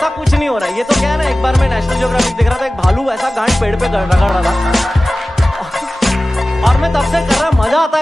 ऐसा कुछ नहीं हो रहा ये तो क्या ना एक बार मैं नेशनल ज्योग्राफिक देख रहा था, एक भालू ऐसा गांठ पेड़ पे रगड़ रहा था। और मैं तब से कर रहा, मज़ा आता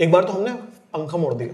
एक बार तो हमने पंखा मोड़ दिया।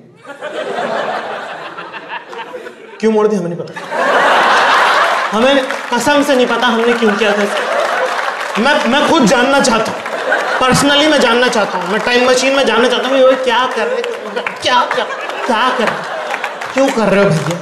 क्यों मोड़ दिया, हमें नहीं पता। हमें कसम से नहीं पता हमने क्यों किया था मैं मैं खुद जानना चाहता हूँ। पर्सनली मैं जानना चाहता हूँ। मैं टाइम मशीन में जानना चाहता हूँ क्या कर रहे क्या क्या क्या कर रहे क्यों कर रहे हो भैया?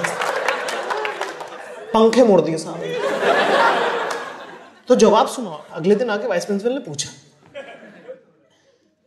पंखे मोड़ दिए सामने। तो जवाब सुनो, अगले दिन आके वाइस प्रिंसिपल ने पूछा,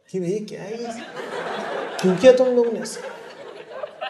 कि भैया क्या है क्यों किया तुम लोगों ने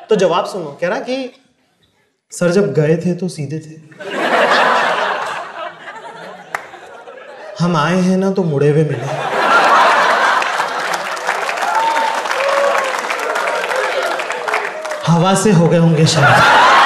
तो जवाब सुनो, कह रहा कि, सर, जब गए थे तो सीधे थे। हम आए हैं ना तो मुड़े हुए मिले हवा से हो गए होंगे शायद।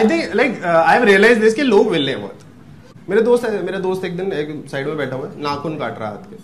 I think like I have realize this कि लोग रहे हैं बहुत मेरे दोस्त है, मेरा दोस्त एक दिन एक साइड में बैठा हुआ है, नाखून काट रहा हाथ के।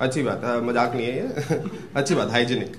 अच्छी बात है मज़ाक नहीं है ये। अच्छी बात हाइजीनिक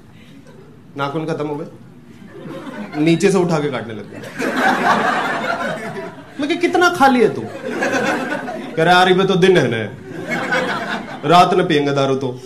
नाखून खत्म हो गए। नीचे से उठा के काटने लग गया। मैं कितना खाली है तू? कह रहा ये तो दिन है ना। रात में पियेंगे दारू तो।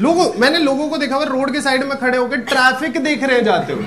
लोगों, मैंने लोगों को देखा हुआ रोड के साइड में खड़े होकर ट्रैफ़िक देख रहे हैं जाते हुए।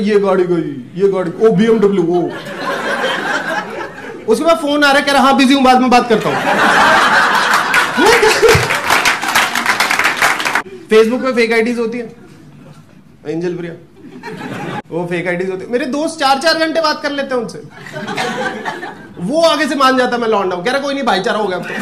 ये गाड़ी गई, ये गाड़ी, ओ बीएमडब्ल्यू ओ। उसके बाद फ़ोन आ रहा है, कह रहा हाँ बिज़ी हूँ, बाद में बात करता हूँ। फेसबुक पे फेक आईडीज होती है। एंजल प्रिया वो फेक आईडीज होती है। मेरे दोस्त चार चार घंटे बात कर लेते हैं उनसे। वो आगे से मान जाता मैं लौंडा हूँ। कह रहा, कोई नहीं, भाईचारा हो गया अब तो।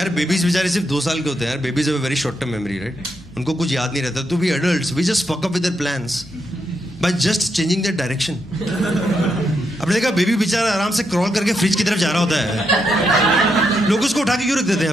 यार बेबीज बेचारे सिर्फ़ दो साल के होते हैं यार। Babies have very short term memory right उनको कुछ याद नहीं रहता। तो we adults we just fuck up with their plans by just changing their direction आपने देखा बेबी बेचारा आराम से क्रॉल करके फ्रिज की तरफ़ जा रहा होता है। लोग उसको उठा के क्यों रख देते हैं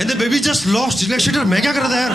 and the baby just lost shit मैं क्या कर रहा था यार?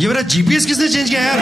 ये मेरा जीपीएस किसने चेंज किया यार?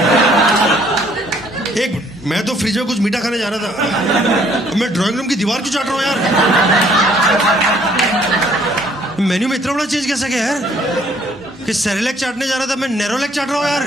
एक मैं तो फ्रिज में कुछ मीठा खाने जा रहा था। मैं ड्राइंग रूम की दीवार क्यों चाट रहा हूँ यार? मेन्यू में इतना बड़ा चेंज कैसे गया यार? कि सेरेलेक चाटने जा रहा था मैं नेरोलेक चाट रहा हूँ यार।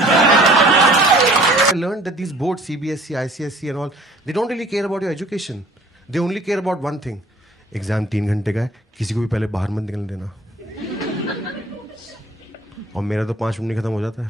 I learned that these boards, CBSE, ICSE, and all, they don't really care about your education. They only care about one thing. Exam तीन घंटे का है किसी को भी पहले बाहर मत निकलने देना। और मेरा तो पाँच मिनट खत्म हो जाता है।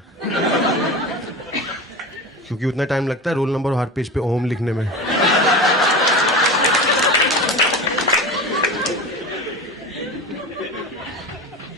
क्योंकि उतना टाइम लगता है रोल नंबर हर पेज पे ओम लिखने में।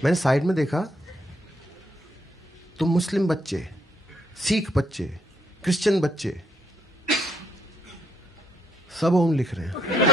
मैंने साइड में देखा तो मुस्लिम बच्चे, सिख बच्चे क्रिश्चियन बच्चे, सब ओम लिख रहे हैं।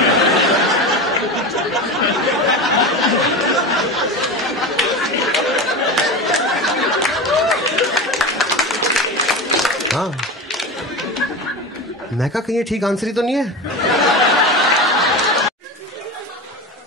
मैं कहा कहीं ठीक आंसर ही तो नहीं है।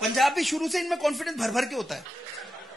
पंजाब भी शुरू से इनमें कॉन्फिडेंस भर भर के होता है।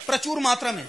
प्रचुर मात्रा में।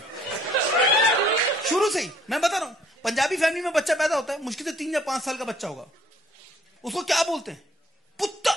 शुरू से ही, मैं बता रहा हूँ, पंजाबी फैमिली में बच्चा पैदा होता है, मुश्किल से तीन या पाँच साल का बच्चा होगा। उसको क्या बोलते हैं? पुत्ता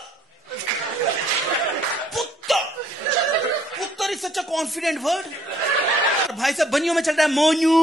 पुत्ता पुत्तर is such a confident word भाई साहब, बनियों में चल रहा है, मोनू।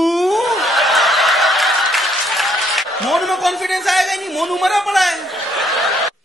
कॉन्फिडेंस आएगा नहीं, मोनू मरा पड़ा है।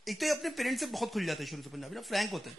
एक तो ये अपने पेरेंट्स से बहुत खुल जाते हैं शुरू से पंजाबी, ना फ्रैंक होते हैं।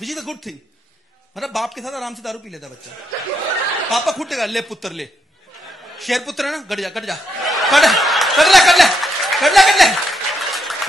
Which is a good thing मतलब बाप के साथ आराम से दारू पी लेता बच्चा। पापा खुटेगा ले पुत्र, ले। शेर पुत्र है ना? कट जा कट जा। कट कट ले कट ले कट ले कट ले।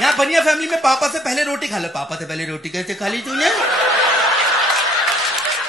यहाँ बनिया फैमिली में पापा से पहले रोटी खा लो। पापा से पहले रोटी कैसे खा ली तूने?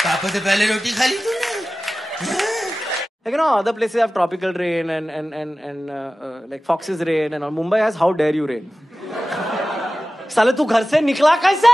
पापा से पहले रोटी खा ली तूने? Like, you know, other places have tropical rain and and and and uh, uh, like Fox's rain and all. Mumbai has how dare you rain. साले तू घर से निकला कैसे?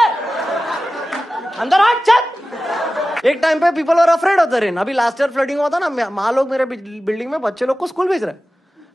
अंदर आ चल। एक टाइम पे people are afraid of the rain अभी लास्ट ईयर फ्लडिंग हुआ था ना माँ लोग मेरे बिल्डिंग में बच्चे लोग को स्कूल भेज रहे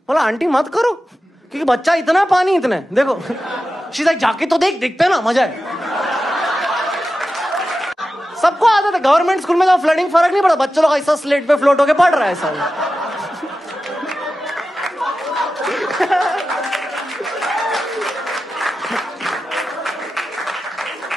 बोला आंटी मत करो क्योंकि बच्चा इतना पानी इतने देखो शी लाइक जाके तो देख देखते ना मज़ा है। सबको आदत है गवर्नमेंट स्कूल में तो फ्लडिंग फ़र्क नहीं पड़ा। बच्चों लोग ऐसा स्लेट पे फ्लोट होके पढ़ रहा है सब।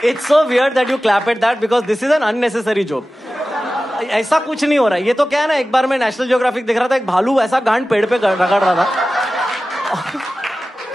It's so weird that you clap at that because this is an unnecessary joke. ऐसा कुछ नहीं हो रहा है। ये तो क्या है ना, एक बार मैं नेशनल ज्योग्राफिक देख रहा था, एक भालू ऐसा गांड पेड़ पे रगड़ रहा था।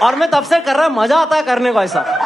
और मैं तब से कर रहा मज़ा आता है करने को ऐसा।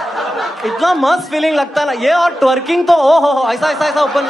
इतना मस्त फीलिंग लगता है ना। ये और ट्वर्किंग तो ओ हो ऐसा ऐसा ऐसा ओपन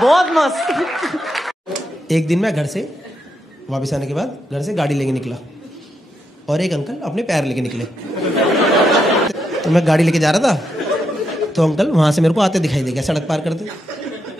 बहुत मस्त। एक दिन मैं घर से वापस आने के बाद घर से गाड़ी लेके निकला और एक अंकल अपने पैर लेके निकले। तो मैं गाड़ी लेके जा रहा था तो अंकल वहाँ से मेरे को आते दिखाई दे गया सड़क पार करते।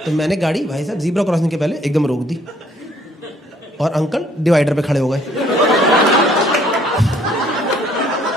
तो मैंने गाड़ी, भाई साहब जीब्रा क्रॉसिंग के पहले एकदम रोक दी और अंकल डिवाइडर पे खड़े हो गए।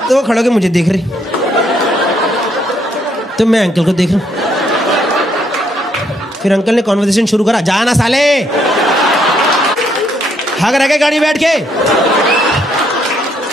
तो वो खड़े होकर मुझे देख रहे। तो मैं अंकल को देख रहा हूँ। फिर अंकल ने कॉन्वर्सेशन शुरू करा जाना साले। भाग रह गए गाड़ी बैठ के।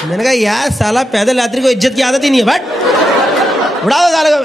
मैंने कहा यार साला पैदल यात्री को इज़्ज़त की आदत ही नहीं है बट उड़ा दो साले को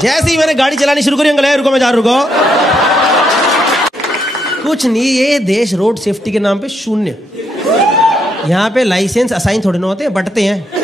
जैसे ही मैंने गाड़ी चलानी शुरू करी अंकल "ए, रुको मैं जा रुको। कुछ नहीं ये देश रोड सेफ्टी के नाम पे शून्य। यहाँ पे लाइसेंस असाइन थोड़े ना होते हैं बटते हैं।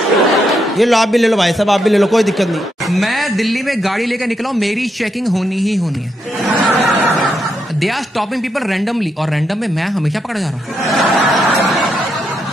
ये लो, आप भी ले लो भाई साहब, आप भी ले लो, कोई दिक्कत नहीं। मैं दिल्ली में गाड़ी लेकर निकला हूँ, मेरी चेकिंग होनी ही होनी है। They are stopping people randomly और रेंडम में मैं हमेशा पकड़ा जा रहा हूँ।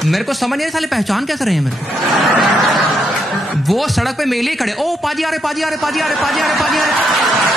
मेरे को समझ नहीं साले, पहचान कैसे रहे हैं मेरे? को वो सड़क पे मेले ही खड़े। ओ पाजी आ रहे, पाजी आ रहे, पाजी आ रहे, पाजी आ रहे, पाजी आ रहे।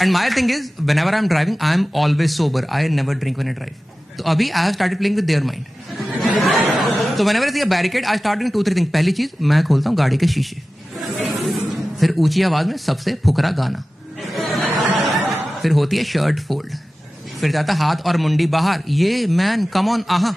And my thing is, whenever I'm driving, I'm always sober. I never drink when I drive. तो अभी I have started playing with their mind. तो whenever I see a barricade, I start doing two three things. पहली चीज़ मैं खोलता हूँ गाड़ी के शीशे फिर ऊँची आवाज़ में सबसे फुकरा गाना फिर होती है शर्ट फोल्ड फिर जाता हाथ और मुंडी बाहर ये मैन कम ऑन आहा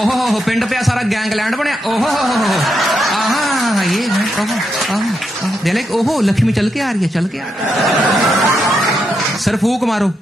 ओहो हो हो पिंड पे सारा गैंगलैंड बनया ओहो हो हो हो आहा ये मैन ओहो आहा दे लाइक ओहो, लक्ष्मी चल के आ रही है, चल के आ रही है। सर, फूक मारो।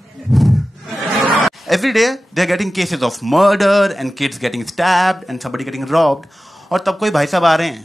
Every they are getting cases of murder and kids getting stabbed and somebody getting robbed. और तब कोई भाई साहब आ रहे हैं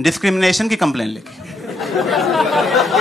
डिस्क्रिमिनेशन की कंप्लेन लेके।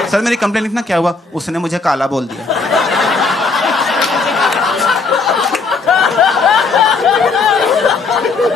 सर, मेरी कंप्लेन लिखना क्या हुआ? उसने मुझे काला बोल दिया।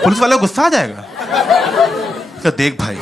पुलिस वाले गुस्सा आ जाएगा? तो देख भाई।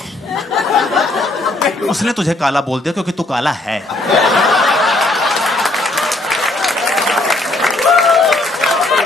उसने तुझे काला बोल दिया क्योंकि तू काला है।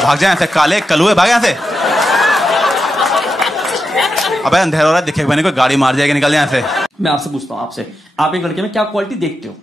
भाग जाए ऐसे काले कलुए भाग यहाँ से। अबे अंधेरा हो रहा है दिखे मैंने कोई गाड़ी मार जाएगी निकल जाए से। मैं आपसे पूछता हूँ आपसे। आप एक लड़के में क्या क्वालिटी देखते हो?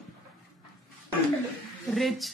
रिच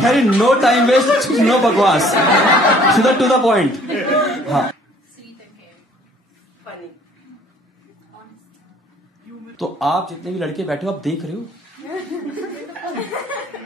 खैर नो टाइम वेस्ट नो बकवास। सीधा टू द पॉइंट हाँ। तो आप जितने भी लड़के बैठे हो, आप देख रहे हो?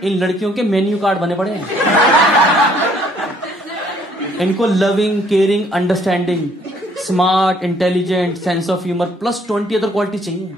इन लड़कियों के मेन्यू कार्ड बने पड़े हैं। इनको loving caring understanding smart intelligent sense of humour plus twenty other quality चाहिए।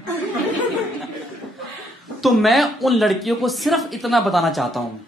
तो मैं उन लड़कियों को सिर्फ़ इतना बताना चाहता हूँ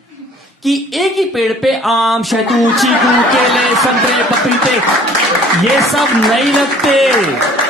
कि एक ही पेड़ पे आम शहतूत चीकू, केले, संतरे, पपीते, ये सब नहीं लगते।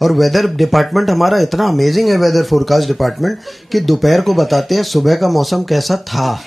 और वेदर डिपार्टमेंट हमारा इतना अमेजिंग है वेदर फोरकास्ट डिपार्टमेंट कि दोपहर को बताते हैं सुबह का मौसम कैसा था।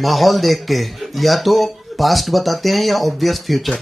माहौल देख के, या तो पास्ट बताते हैं या ऑब्वियस फ्यूचर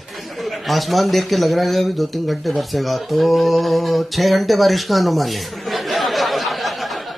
आसमान देख के लग रहा है अभी दो तीन घंटे बरसेगा तो छह घंटे बारिश का अनुमान है।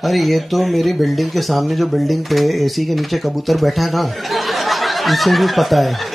अरे, ये तो मेरी बिल्डिंग के सामने जो बिल्डिंग पे एसी के नीचे कबूतर बैठा है ना इसे भी पता है।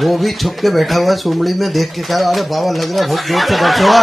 वो भी छुप के बैठा हुआ है सुमड़ी में देख के कहा अरे बाबा लग रहा है बहुत ज़ोर से बरसेगा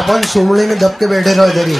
अपन सुमड़ी में दब के बैठे रहो इधर ही।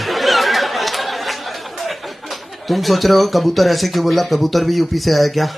तुम सोच रहे हो कबूतर ऐसे क्यों बोला? कबूतर भी यूपी से आया क्या?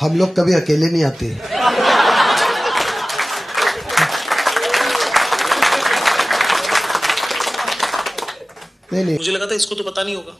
हम लोग कभी अकेले नहीं आते। नहीं नहीं। मुझे लगा था इसको तो पता नहीं होगा।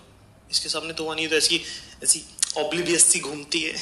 इसके सामने तो वहाँ नहीं तो ऐसी ऐसी ऑब्लिवियस सी घूमती है।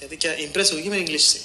कहती, क्या इंप्रेस होगी मेरी इंग्लिश से?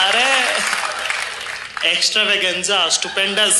अरे एक्स्ट्रा वेगेंजा स्टुपेंडस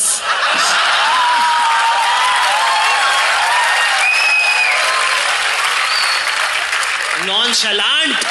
nonchalant